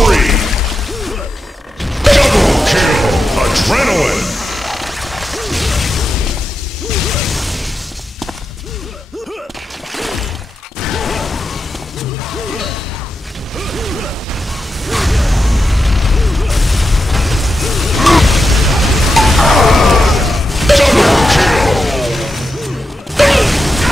spree! Double kill! Adrenaline!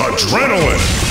Adrenaline!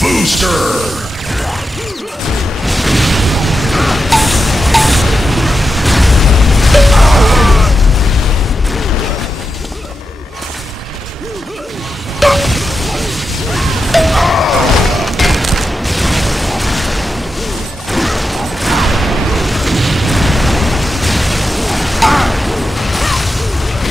Booster!